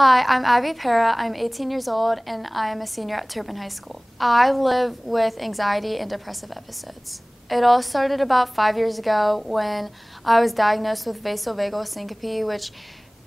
Hi, I'm Abby Para. I'm 18 years old and I'm a senior at Turpin High School. I live with anxiety and depressive episodes. It all started about five years ago when I was diagnosed with vasovagal syncope, which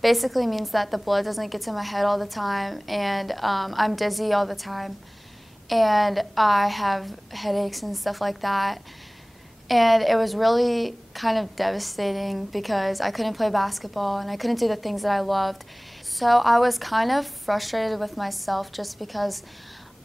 basically means that the blood doesn't get to my head all the time and um, I'm dizzy all the time and I have headaches and stuff like that. And it was really kind of devastating because I couldn't play basketball and I couldn't do the things that I loved. So I was kind of frustrated with myself just because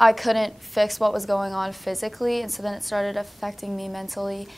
I couldn't fix what was going on physically, and so then it started affecting me mentally.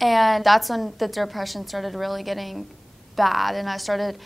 And that's when the depression started really getting bad, and I started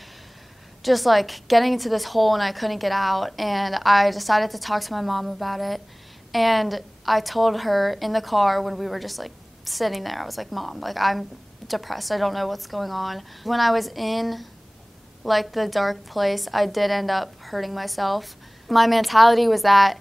just like getting into this hole and I couldn't get out. And I decided to talk to my mom about it. And I told her in the car when we were just like sitting there, I was like, Mom, like I'm depressed. I don't know what's going on. When I was in like the dark place, I did end up hurting myself. My mentality was that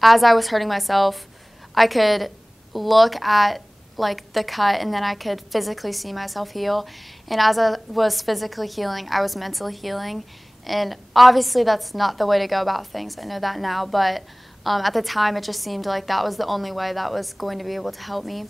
as I was hurting myself, I could look at like the cut and then I could physically see myself heal. And as I was physically healing, I was mentally healing. And obviously that's not the way to go about things. I know that now, but um, at the time it just seemed like that was the only way that was going to be able to help me.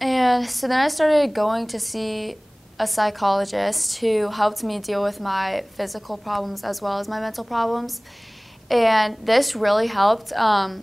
And so then I started going to see a psychologist who helped me deal with my physical problems as well as my mental problems. And this really helped. Um,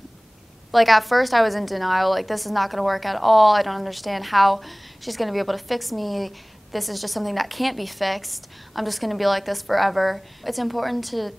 like at first I was in denial, like this is not gonna work at all. I don't understand how she's gonna be able to fix me. This is just something that can't be fixed. I'm just gonna be like this forever. It's important to,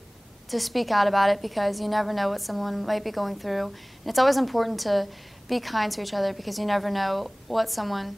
to speak out about it because you never know what someone might be going through. And it's always important to be kind to each other because you never know what someone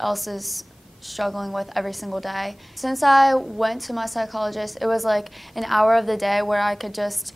else is struggling with every single day. Since I went to my psychologist, it was like an hour of the day where I could just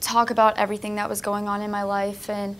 talk about everything that was going on in my life. And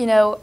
you know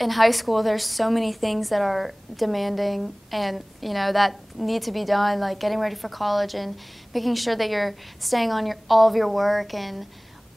in high school there's so many things that are demanding and you know that need to be done like getting ready for college and making sure that you're staying on your all of your work. And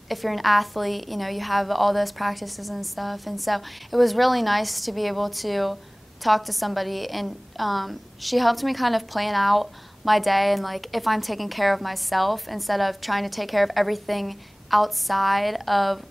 if you're an athlete you know you have all those practices and stuff. And so it was really nice to be able to talk to somebody and um, she helped me kind of plan out my day and like if I'm taking care of myself instead of trying to take care of everything outside of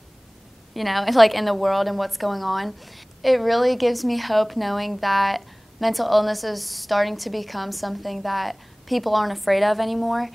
you know like in the world and what's going on. It really gives me hope knowing that mental illness is starting to become something that people aren't afraid of anymore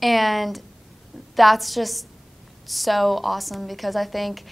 and that's just so awesome because I think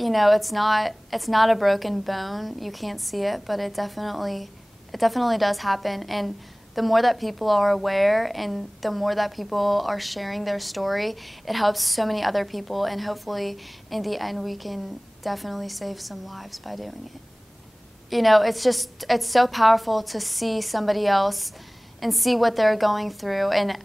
you know, it's not it's not a broken bone. You can't see it, but it definitely it definitely does happen and the more that people are aware and the more that people are sharing their story, it helps so many other people and hopefully in the end we can definitely save some lives by doing it. You know, it's just it's so powerful to see somebody else and see what they're going through and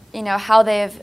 you know how they've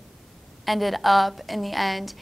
ended up in the end